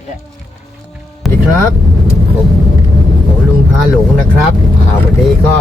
สวัสดีครับผมผมลุงพาหลงนะครับอ่าวันนี้ก็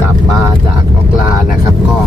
กลับมาจากนอกลานะครับ ก็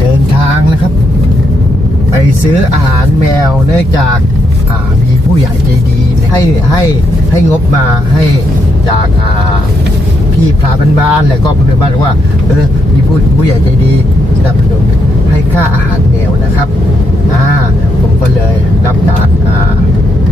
เดินทางนะครับ ไปซื้ออาหารแมวเนื่องจากอ่ามีผู้ใหญ่ใจดีให้ให้ให้งบมาให้จากอ่าพี่พาบ้านๆแล้วก็เพื่อนบ้านว่าเออมีผู้ผู้ใหญ่ใจดีสนับสนุน ให้ค่าอาหารแมวนะครับอ่าผมก็เลยรับจากอ่า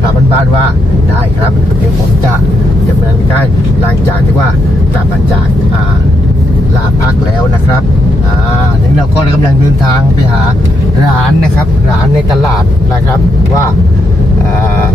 พาบ้านๆว่าได้ครับเดี๋ยวผมจะจะดำเนินการหลังจากที่ว่ากลับมาจากอ่าลาพักแล้วนะครับอ่านี่เราก็กำลังเดินทางไปหาร้านนะครับ ร้านในตลาดนะครับว่าอ่า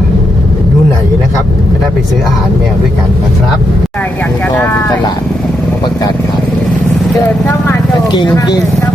อยู่ไหนนะครับจะได้ไปซื้ออาหารแมวด้วยกันนะครับใครอยากจะนี่ได้มีตลาดเขาประกาศขายเดินเข้ามาชมกินนะคะกินเดินเข้ามาชมเดิน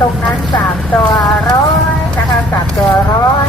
ตรงนั้นสามตัวร้อยนะคะสามตัวร้อย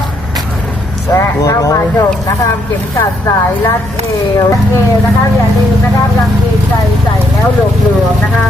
และเข้ามาชมนะคะเข็มขัดสายรัดเอวรัดเอวนะคะอย่าลืมนะคะลังกีใจใส่แล้วหลวมหลวมนะคะ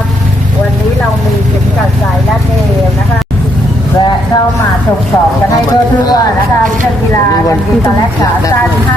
วันนี้เรามีเข็มขัดสายรัดเอวนะคะและเข้ามาชมของกันให้ทั่วๆนะคะวิชากีฬากันกีฬาและขาสั้น50บา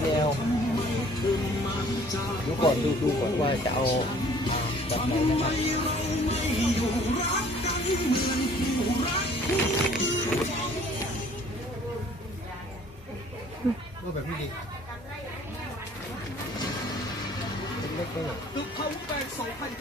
แมวดูก่อนดูดูก่อนว่าจะเอาแบบไหนนะครับรูแบบนี้ดีเล็กๆเลย The Power Band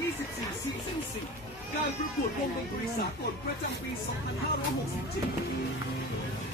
2024ซีซั่น4การประกวดวงดนตรีสากลประจำปี 2567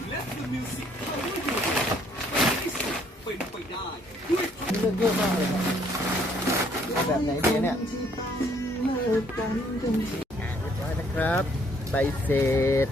และ The Music Power Award เป็นที่สุดเป็นไปได้ ด้วยเลือกเยอะมากเลยครับเอาแบบไหนดีเนี่ยอ่าเรียบร้อยนะครับใบเสร็จ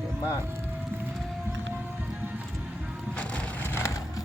เยอะมาก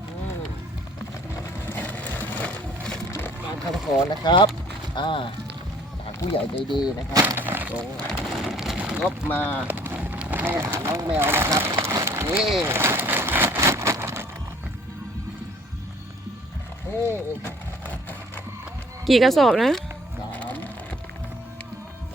อืมการทำขอนะครับ อ่าจากผู้ใหญ่ใจดีนะครับลงงบมาให้อาหารน้องแมวนะครับ นี่เฮ้กี่กระสอบนะสาม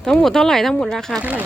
ทั้งหมดเท่าไหร่ทั้งหมดราคาเท่าไหร่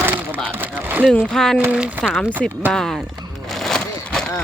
พันกว่าบาทนะครับหนึ่งพันสามสิบบาทอืมนี่อ่า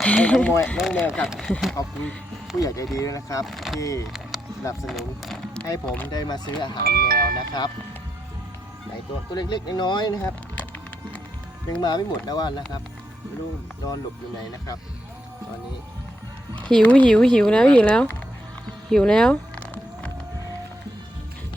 ให้น้องมวยน้องแมวกับขอบคุณผู้ใหญ่ใจดีด้วยนะครับ ที่สนับสนุนให้ผมได้มาซื้ออาหารแมวนะครับในตัวตัวเล็กๆน้อยๆนะครับ ยังมาไม่หมดนะวันนะครับไม่รู้นอนหลบอยู่ไหนนะครับ ตอนนี้หิวหิวหิวแล้วหิวแล้ว หิวแล้ว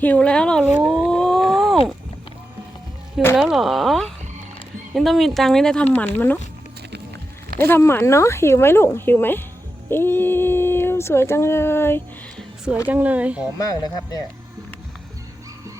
หิวแล้วเหรอลูกหิวแล้วเหรอยังต้องมีตังค์นี่ได้ทำหมันมันเนาะได้ทำหมันเนาะหิวไหมลูกหิวไหมอิ๊วสวยจังเลย สวยจังเลย หอมมากนะครับเนี่ย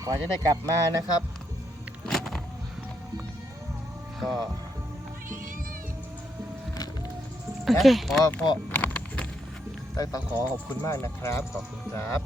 กว่าจะได้กลับมานะครับ ก็โอเค นะพอพอต้องขอขอบคุณมากนะครับ ขอบคุณครับ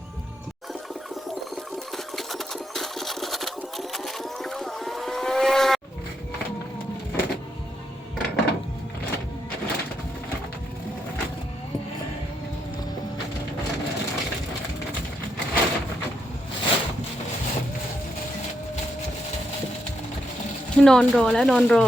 นอนรอแล้วนอนรอ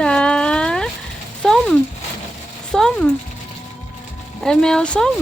จ้าส้ม ส้ม ไอแมวส้ม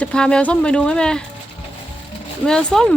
จะพาแมวส้มไปดูไหมแม่แมวส้ม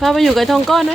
พาไปอยู่กับทองก้อนไหม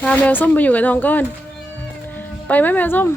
พาแมวส้มไปอยู่กับทองก้อน ไปไหมแมวส้ม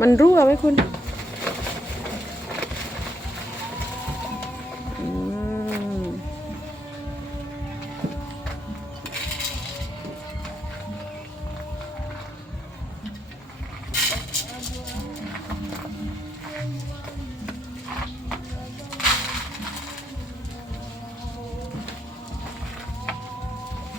มันรั่วไหมคุณ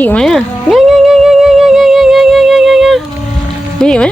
อีกไหมอะง่ายง่ายง่ายง่ายง่ายง่ายง่ายง่ายง่ายง่ายง่ายง่ายมีอีกไหม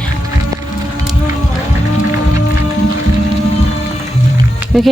โอเค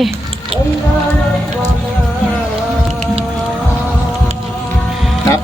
ครับ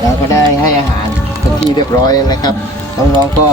เราก็ได้ให้อาหารเป็นที่เรียบร้อยแล้วนะครับ น้องๆก็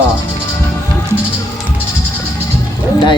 ได้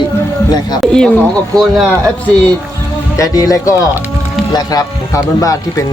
นะครับอิ่มขอขอบคุณเอฟซีใจดีแล้วก็นะครับทางบ้านๆที่เป็น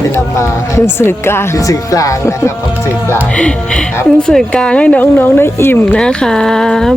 เป็นนำมาให้เป็นสื่อกลางเป็นสื่อกลางนะครับของสื่อกลางนะครับเป็นสื่อกลางให้น้องๆได้อิ่มนะครับ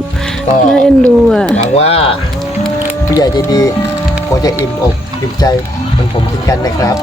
ก็น่าเอ็นดูอะหวังว่าผู้ใหญ่ใจดีคงจะอิ่มอกอิ่มใจเหมือนผมเช่นกันนะครับ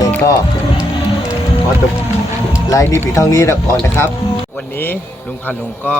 นี่ก็ขอจบไลฟ์นี้ปีเท่านี้แล้วก่อนนะครับ วันนี้ลุงพันธุ์ลุงก็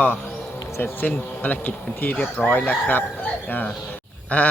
เสร็จสิ้นภารกิจเป็นที่เรียบร้อยแล้วครับอ่าอ่า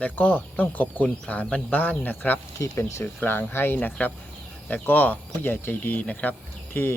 แล้วก็ต้องขอบคุณผลานบ้านๆนะครับ ที่เป็นสื่อกลางให้นะครับ แล้วก็ผู้ใหญ่ใจดีนะครับ ที่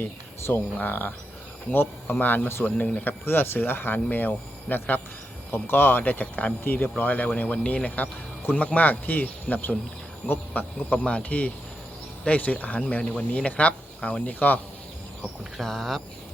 ส่งงบประมาณมาส่วนหนึ่งนะครับ เพื่อซื้ออาหารแมวนะครับ ผมก็ได้จัดการที่เรียบร้อยแล้วในวันนี้นะครับ คุณมากๆที่นับสนุนงบประงบประมาณที่ได้ซื้ออาหารแมวในวันนี้นะครับวันนี้ก็ขอบคุณครับ